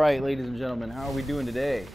right, ladies and gentlemen, how are we doing today?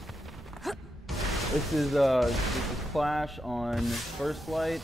This is uh, this is Clash on First Light.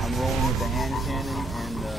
I'm rolling with the hand cannon and uh,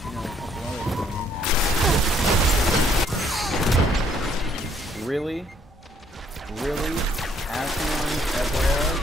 you know a couple other things. Really, really, Assion FR.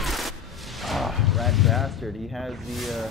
Ah, rat bastard. He has the uh,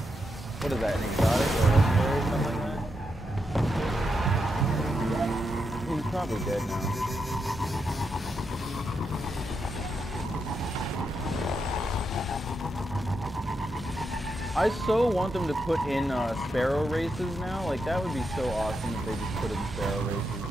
what is that? An exotic or something like that. Probably dead now. I so want them to put in uh, sparrow races now. Like that would be so awesome if they just put in sparrow races.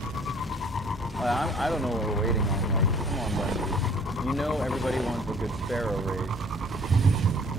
Uh, I don't know what we're waiting on. Like, come on, buddy. You know everybody wants a good sparrow race.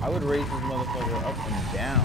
I would race this motherfucker up and down.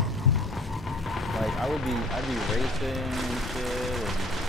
Like I would be, I'd be racing and shit. And...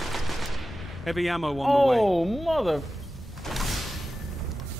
Heavy ammo on the way. Oh mother!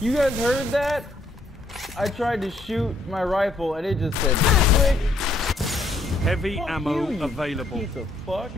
You guys heard that? I tried to shoot my rifle and it just said click. Heavy Fuck ammo you available. Piece of fuck.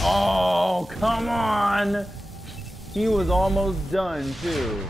Oh come on! He was almost done too.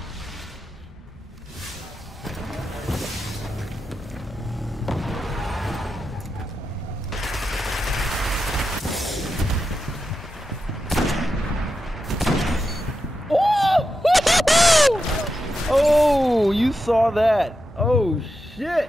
Saw that. Oh, shit.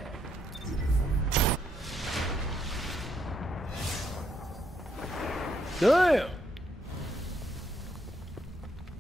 Damn.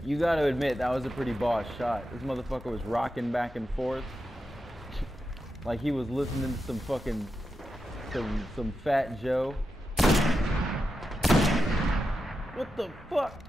You gotta admit, that was a pretty boss shot. This motherfucker was rocking back and forth. Like he was listening to some fucking, some, some fat Joe. What the fuck?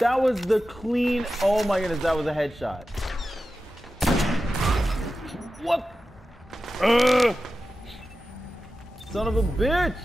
That was the clean, oh my goodness, that was a headshot. What? Ugh. Son of a bitch!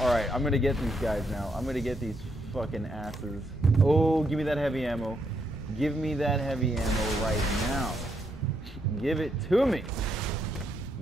Alright, I'm gonna get these guys now. I'm gonna get these fucking asses. Oh, give me that heavy ammo. Give me that heavy ammo right now. Give it to me.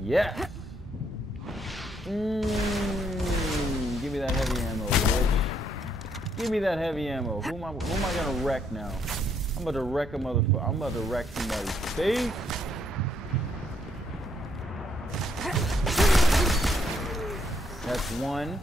Yes. Mmm. Give me that heavy ammo, bitch. Give me that heavy ammo. Who am I, who am I gonna wreck now? I'm about to wreck a motherfucker. I'm about to wreck somebody's face. That's one.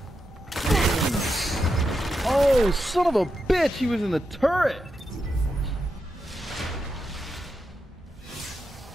Oh, son of a bitch! He was in the turret!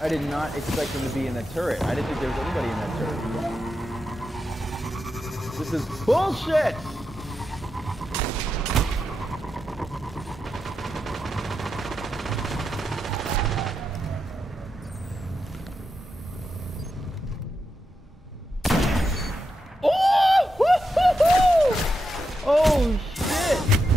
I did not expect him to be in the turret. I didn't think there was anybody in that turret. This is bullshit!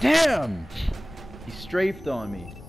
Damn! He strafed on me.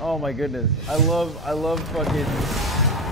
Oh my goodness. I love I love fucking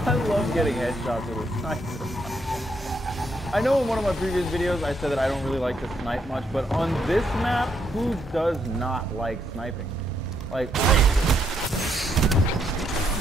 I love getting headshots with a sniper. I know in one of my previous videos I said that I don't really like to snipe much, but on this map, who does not like sniping? Like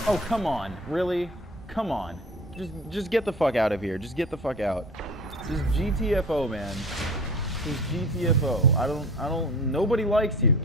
Oh, come on. Really? Come on. Just just get the fuck out of here. Just get the fuck out. Just GTFO, man. Just GTFO. I don't I don't nobody likes you.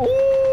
Ooh!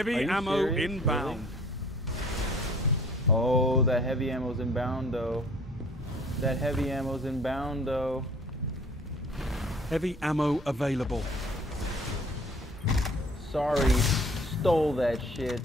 Heavy ammo serious? inbound. Oh, that heavy ammo's inbound though. That heavy ammo's inbound though. Heavy ammo available. Sorry, stole that shit.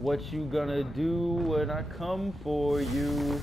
What you gonna do when I come for you?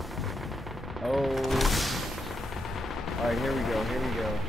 Oh. Alright, here we go, here we go.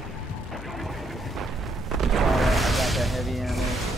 Alright, I got that heavy ammo.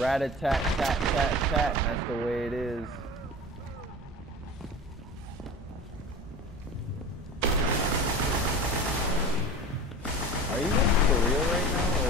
Rat-a-tat-tat-tat-tat. That's the way it is. Are you guys for real right now? Or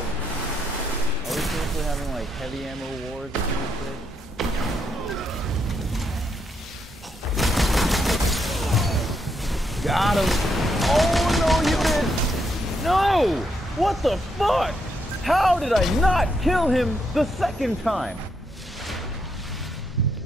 are we seriously having like heavy ammo wars or some shit? Got him! Oh no, you bitch! No! What the fuck? How did I not kill him the second time?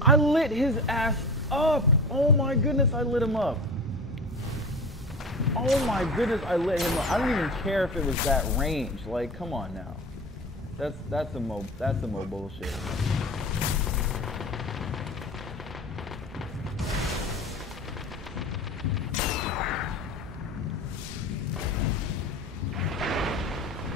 I lit his ass up! Oh my goodness, I lit him up. Oh my goodness, I lit him up. I don't even care if it was that range. Like, come on now. That's that's a mo that's a mo bullshit.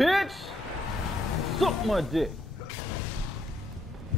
Bitch! Suck my dick.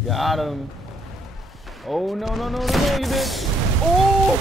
Got him. Oh no no no no no you bitch! Oh!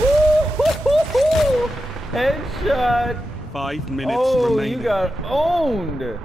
Headshot! Five minutes Oh, remaining. you got owned!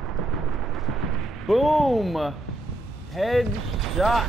Boom! Headshot!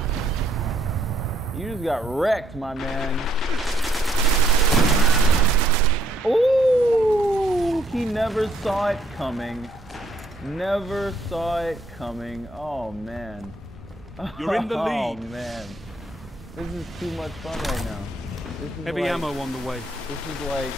You just got wrecked, my man. Ooh! He never saw it coming. Never saw it coming. Oh man. You're in the oh, lead. Oh man. This is too much fun right now. This is Heavy like, ammo on the way. This is like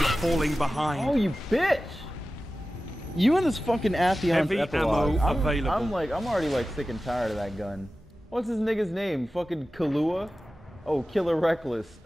You're falling behind. Oh, you bitch! You and this fucking Atheon Heavy epilogue. ammo I'm, available. I'm like, I'm already like sick and tired of that gun. What's his nigga's name? Fucking Kalua? Oh, Killer Reckless.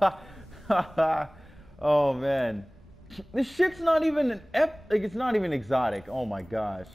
oh man, this shit's not even an ep. Like it's not even exotic. Oh my gosh.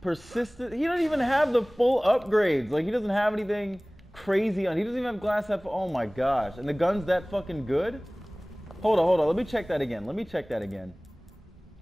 Persistent. He doesn't even have the full upgrades. Like he doesn't have anything crazy on. He doesn't even have glass F. Oh my gosh. And the gun's that fucking good. Hold on, hold on. Let me check that again. Let me check that again.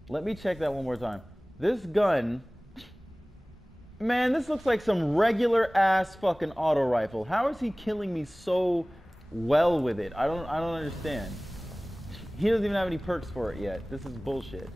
Let me check that one more time. This gun, man, this looks like some regular ass fucking auto rifle. How is he killing me so well with it? I don't, I don't understand. He doesn't even have any perks for it yet. This is bullshit.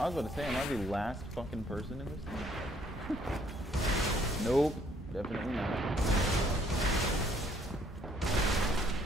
I was about to say, am I the last fucking person in this thing? Nope, definitely not.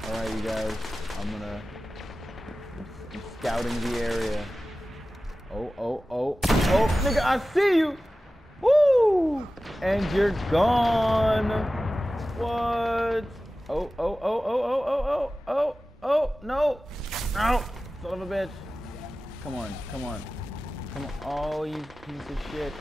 Alright, you guys, I'm gonna. I'm scouting the area. Oh, oh, oh, oh, nigga, I see you! Woo! And you're gone! What? Oh, oh, oh, oh, oh, oh, oh, oh, oh, no! Ow! Son of a bitch. Come on, come on. Come on. Oh, you piece of shit.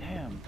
Damn.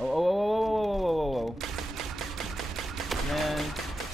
Oh, oh, oh, oh, oh, oh, oh, oh, oh, oh. Man,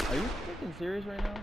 are you freaking serious right now?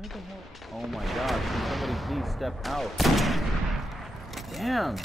Where the hell? Oh my god, can somebody please step out? Damn.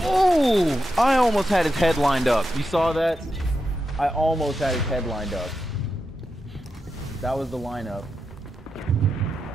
Oh! I almost had his head lined up. You saw that? I almost had his head lined up. That was the lineup.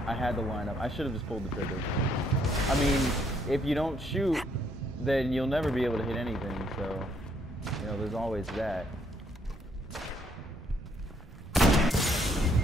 I had the lineup. I should have just pulled the trigger. I mean, if you don't shoot, then you'll never be able to hit anything. So, you know, there's always that.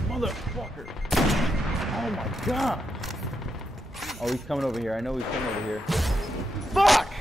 Motherfucker! Oh my god! Oh, he's coming over here. I know he's coming over here. Fuck!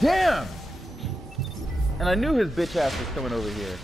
Damn! And I knew his bitch ass was coming over here.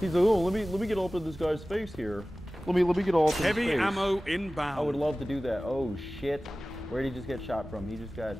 He's like, oh, let me let me get all up in this guy's face here. Let me let me get all up in his face. Heavy ammo inbound. I would love to do that. Oh shit! Where did he just get shot from? He just got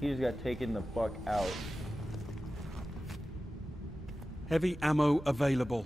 he just got taken the fuck out. Heavy ammo available.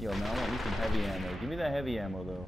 Yo, man, I want me some heavy ammo. Give me that heavy ammo though.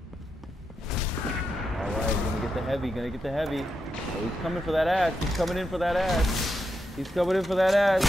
All right, gonna get the heavy. Gonna get the heavy. Oh, he's coming for that ass. He's coming in for that ass. He's coming in for that ass.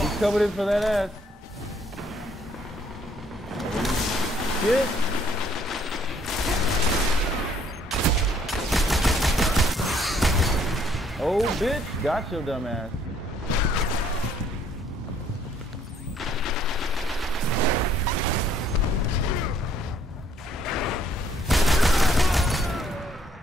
He's coming in for that ass. Shit. Oh, bitch, got your dumb ass.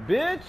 Bitch!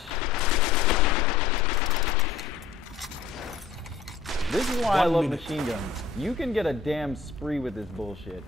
This is why One I love minute. machine guns. You can get a damn spree with this bullshit.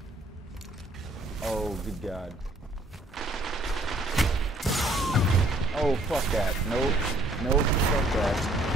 Oh, good god. Oh, fuck that. Nope. Nope, fuck that.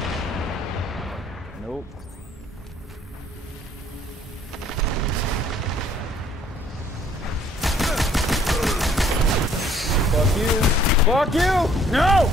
Fuck you! No!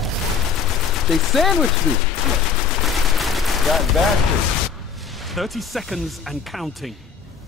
They sandwiched me. Got bastard. 30 seconds and counting.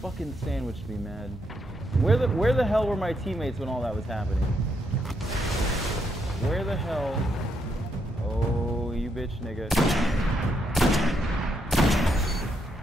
Fucking sandwiched me, man. Where the where the hell were my teammates when all that was happening? Where the hell? Oh, you bitch nigga.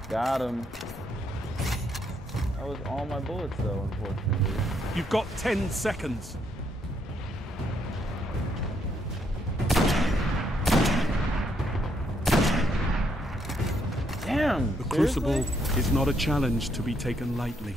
Got him. That was all my bullets though, unfortunately. You've got 10 seconds. Damn! The seriously? Crucible is not a challenge to be taken lightly.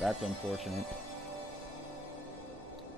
That's unfortunate.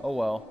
Oh well.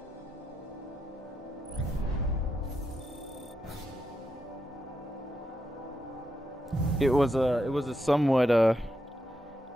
It was a it was a somewhat uh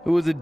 it was a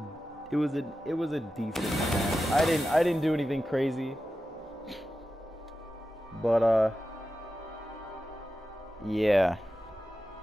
it was a it was a decent match. I didn't I didn't do anything crazy. But uh yeah.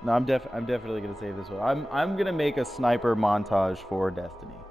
No, I'm def I'm definitely gonna save this one. I'm I'm gonna make a sniper montage for Destiny.